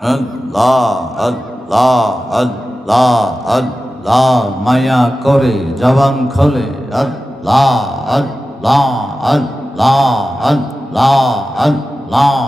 আল্লাহ আল্লাহ আল্লাহ আল্লাহ মায়া করে জবান খোলে আল্লাহ আল্লাহ আল্লাহ আল্লাহ আল্লাহ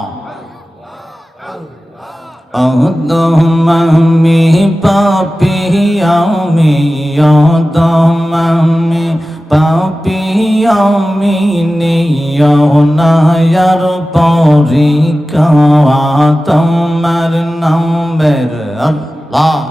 অদমামি পাপি আমি অদমামি পাপি আমি নিয়নায়ার পরিকা তোমার নামের আল্লাহ।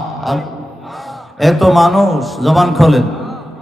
এত মানুষ জবান খোলেন।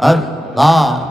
আল্লাহ।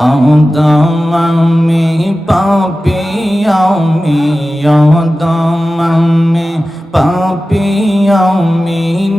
আমি পাপি আমি আমি পাপি আমি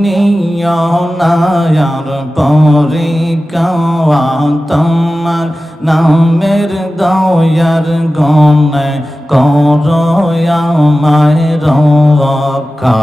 নিয়নায়ার পরিকাওয়া তোমার নামের দয়ার গনে করয়ামায় রক্ষা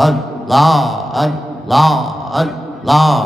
আল্লাহ আল্লাহ আল্লাহ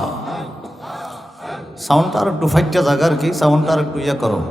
সাউন্ডটা আর একটু ফাইটটা জায়গা আর কি সাউন্ডটা আর একটু ইয়ে করো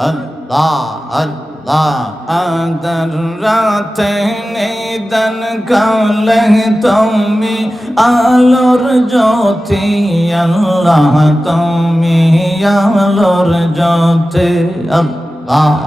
আল্লাহ আল্লাহ আদর রাতে নিদন কালে তুমি, আলোর জ্যোতি, আল্লাহ তুমি, আলোর জ্যোতি, আল্লাহ।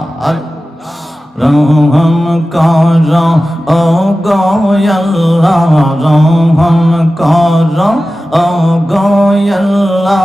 রহম কর ও গোয়াল্লা রহম কর ও গোয়াল্লা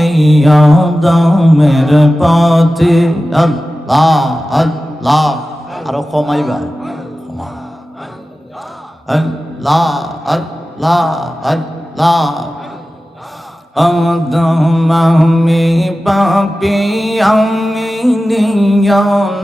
এই আদমের পথে, আল্লাহ। আল্লাহ আরও কমাইবা। কমা। আল্লাহ আল্লাহ আল্লাহ আমি পাপি আমি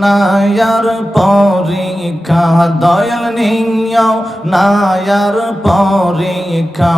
নায়ার পরীক্ষা দয়াল নিয়াও নায়ার পরীক্ষা।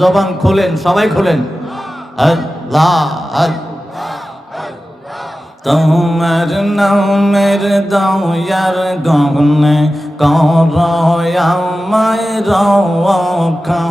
জবান খোলেন সবাই খোলেন। আল্লাহ তোমার নামের দয়ার গহনে কর আমায় রক্ষা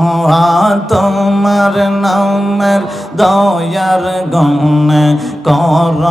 তোমার নামের দয়ার গহনে কর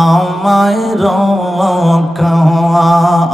আমায় রক্ষা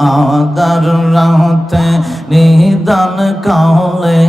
আদার রাতে নিদান কালে,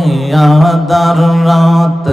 আদার রাত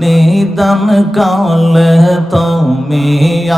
নিদান কালে তুমি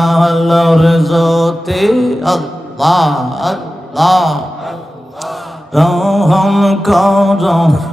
আলোর জ্যোতি, আল্লাহ আল্লাহ। রহম কর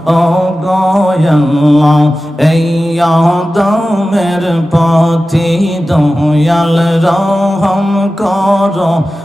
ও গয়াল্লাহ এই আদমের পথি দয়াল রহম কর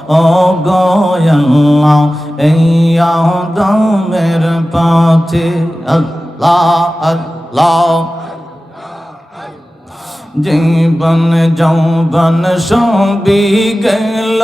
ও গয়াল্লাহ এই আদমের পথি আল্লাহ আল্লাহ। জীবন যৌবন সবি গেল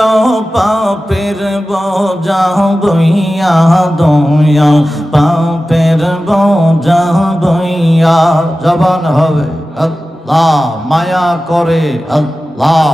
পাপের বোঝা বইয়া দয়া পাপের বোঝা বইয়া জবান হবে আল্লাহ মায়া করে আল্লাহ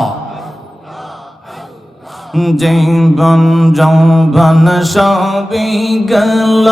জীবন যৌবন সবই গেল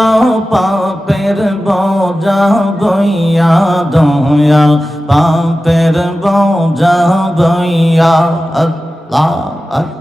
পাপের বোঝা বইয়া দয়াল পাপের বোঝা বইয়া আল্লাহ।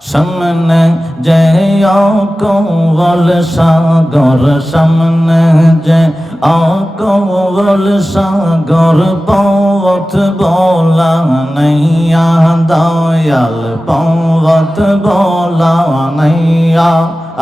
সামনে যে অকল সাগর, সামনে যে অকল সাগর পথ বলা নাইয়া দয়াল পথ বলা নাইয়া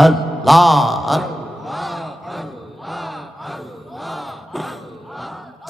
আল্লাহ।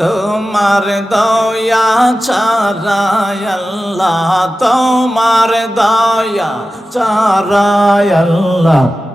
তোমার দয়া চারায় আল্লাহ তোমার দয়া চারায় আল্লাহ।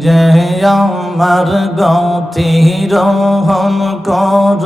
যে আমার গতি রহম কর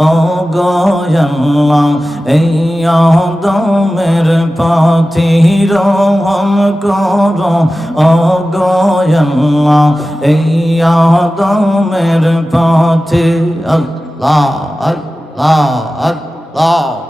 ও গয়াল্লা এই আদমের পথি রহম কর ও গয়াল্লা এই আদমের পথে আল্লাহ আল্লাহ আল্লাহ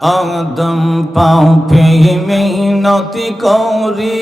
আদম পাপি মিনতি করি,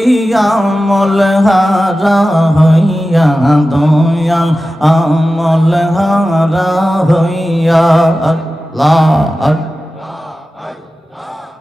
আমল হারা হইয়া দয়াল, আমল হারা হইয়া আল্লাহ।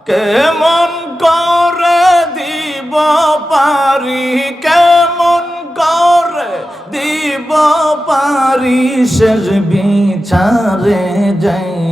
কেমন করে দিব পারি, কেমন করে দিব পারি, শেষ বিচারে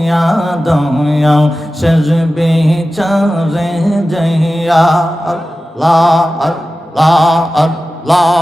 জয়া দয়া শেষ বিচারে জয়া। আল্লাহ আল্লাহ আল্লাহ।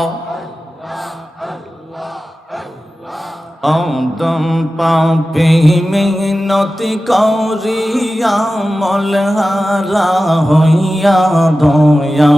অদম পাপি মিনতি করিয়া মল হারা হইয়া দয়া,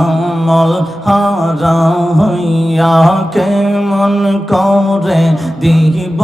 আমল হারা হইয়া কেমন করে দিব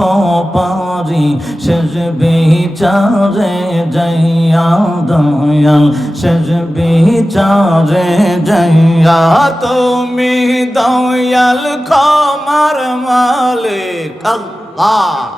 পারি? শেষ বিচারে যাইয়া দয়াল, শেষ বিচারে যাইয়া তুমি দয়াল ক্ষমার মালিক। আল্লাহ।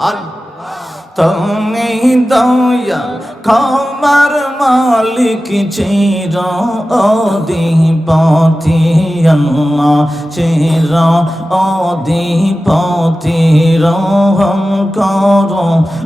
তুমি দয়া ক্ষমার মালিক চির অধিপতি, আল্লাহ চির অধিপতি, রহম কর।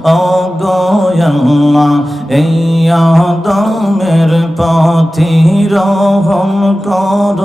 অগয়াল্লাহ এই আদমের পথি রহম কর।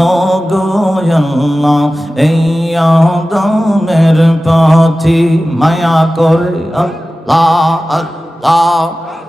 অগয়াল্লাহ এই আদমের পথি মায়া করে। আল্লাহ আল্লাহ।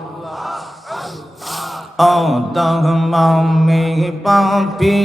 আমি পাপি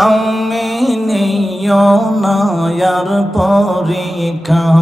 আমি নিয় নায়ার পরীক্ষায়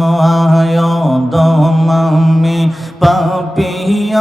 দমামি পাপি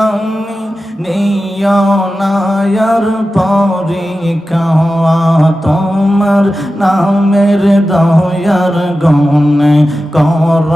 আমি নিয় নায়ার পরীক্ষা তোমার নামের দয়ার গনে কর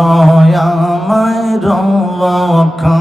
আমায় রক্ষা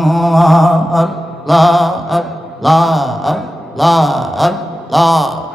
আল্লাহ আল্লাহ আল্লাহ আল্লাহ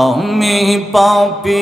আমি পাপি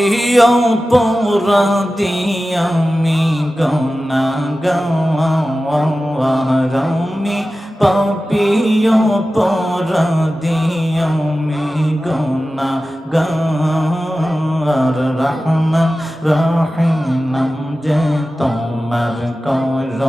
অপরাধী আমি গনা গামি পাপি অপরাধী আমি গনা গার রহমান রহিম নাম যে তোমার কর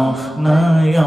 নয়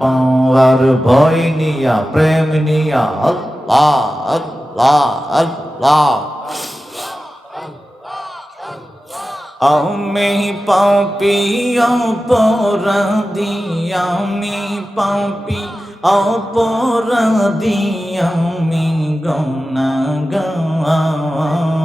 পাওয়ার ভয় নিয়া, প্রেম নিয়া, আল্লাহ আল্লাহ আল্লাহ। আমি পাপি অপরাধী, আমি পাপি অপরাধী, আমি গনা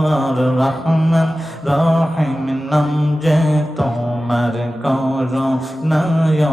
গার রহমান, রহিম নাম যে তোমার কর নয়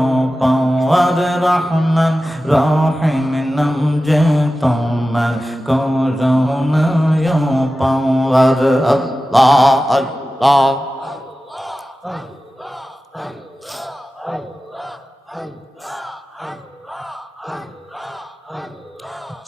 পাওয়ার রহমান, রহিম নাম যে তোমার কর নয় পাওয়ার আল্লাহ আল্লাহ।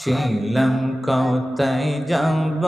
ছিলাম কোথায় যাব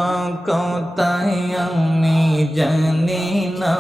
কোথায় আমি জানি না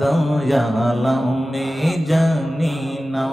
দয়াল আমি জানি না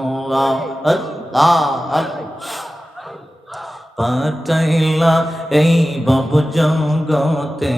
পাঠাইলা এই বব জগতে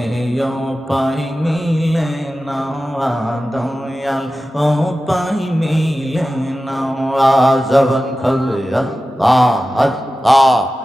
পাই মিলে না দয়াল ও পাই মিলে না জবন খল, আল্লাহ আল্লাহ।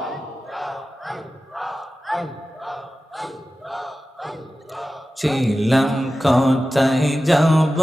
ছিলাম কোথায় যাব,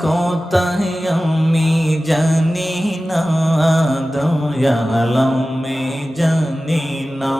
কোথায় আমি জানি না। দয়াল আমি জানি না।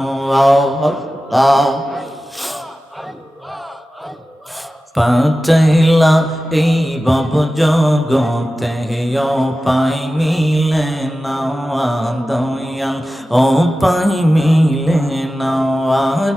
পাঠাইলা এই বব জগতে পাই মিলে না। দয়াল পাই মিলে না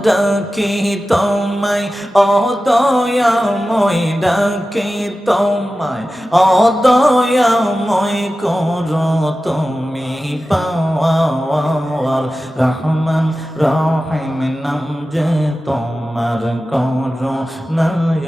ডাকি তোমায় ও দয়াময় ডাকি তোমায় ও দয়াময় করো তুমি পাওয়ার রহমান, রহিম নাম যে তোমার করো নয়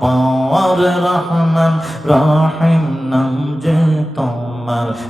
পাওয়ার রহমান, রহিম নাম যে তোমার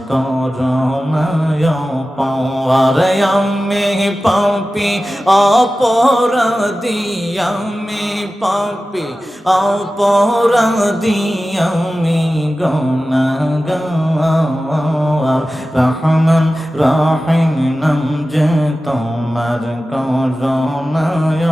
করোনায় পাওয়ার আমি পাপি, অপরাধী আমি পাপি, অপরাধী আমি গনা গাওয়ার রহমান, রহিম, নাম যে তোমার করুণায়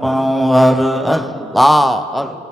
পাওয়ার আল্লাহ।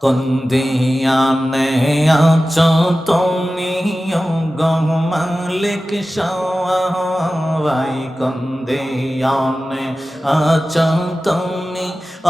কন্দিয়ানে আছো তুমি গমালিক সবাই কন্দিয়ানে আছো তুমি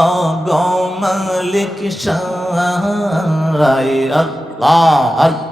অগমালিক সবাই আল্লাহ আল্লাহ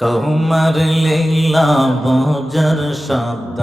তোমার লীলা বোঝার শব্দ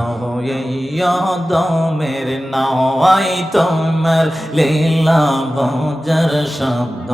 দমের নয় তোমার লীলা বোঝার শব্দ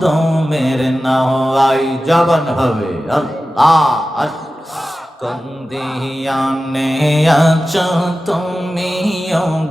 দমের নয় জবান হবে আল্লাহ কন্দিয়ানে আছো তুমি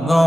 গো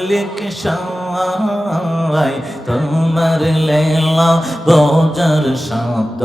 মালিক সবাই তোমার লেলা বোঝার শব্দ,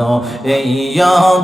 এই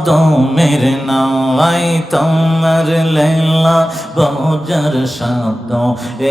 দমের নয় তোমার লেলা বোঝার শব্দ,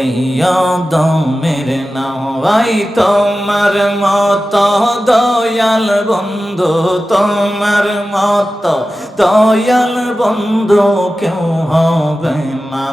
এই দমের নয় তোমার মত দয়াল বন্ধু, তোমার মত দয়াল বন্ধু কেউ হবে না।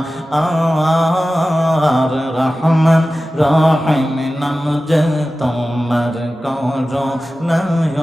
আর রহমান রহিম নাম যে তোমার করো নয়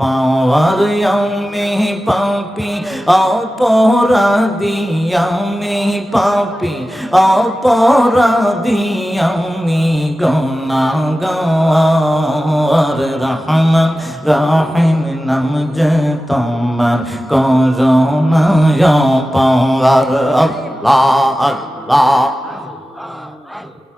পাওয়ার আমি পাপি, অপরাধী আমি পাপি, অপরাধী আমি গনা গাওয়ার রহমান, রহিম নাম যে তোমার করুণায় পাওয়ার আল্লাহ আল্লাহ।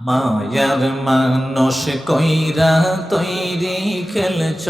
মায়ার মানুষ কইরা তৈরি খেলছ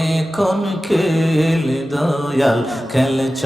এখন খেল দয়াল। খেলছ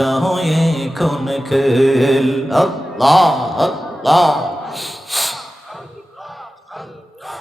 এখন খেল। আল্লাহ আল্লাহ।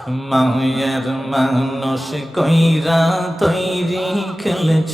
মায়ের মানুষ কইরা তৈরি খেলছ,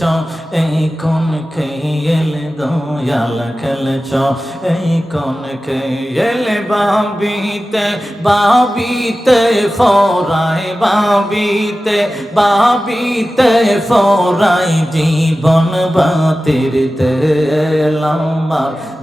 এখন খেয়েল দয়াল খেলছ, এখন খেয়েল বাবিতে বাবিতে ফরাই বাবিতে বাবিতে ফরাই জীবন বাতির তেল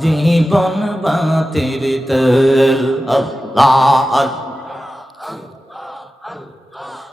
জীবন বাতির তেল। আল্লাহ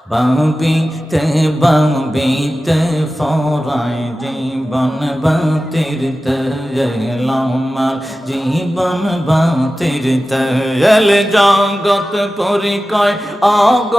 বাবিতে বাবিতে ফরাই জীবন বাতির তেলামার জীবন বাতির তেল জগত পরিকয়, অগ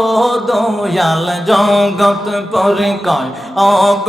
দয়াল জগত পরিকয়, অগ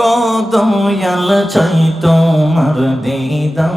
দয়াল চাই তোমার দিদার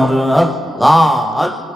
আল্লাহ।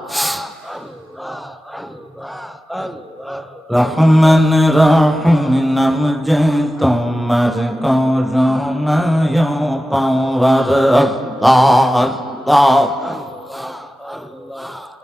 রহমান রহিম নাম যে তোমার করুণায় পাওয়ার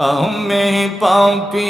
আমি পাপি,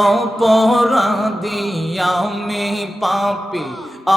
অপরাধী, আমি পাপি,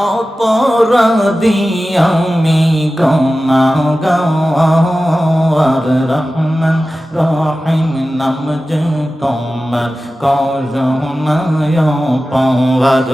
অপরাধী, আমি গনা গাওয়ার রহমান রহিম নাম যে তোমার করুণায় পাওয়ার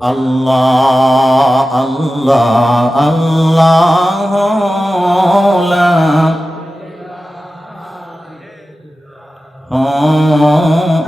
আল্লাহ আল্লাহ আল্লাহ আল্লাহ আল্লাহ আল্লাহ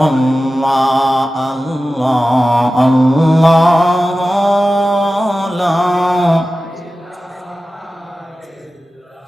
আল্লাহ আল্লাহ আল্লাহ লা